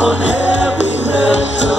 unhappiness.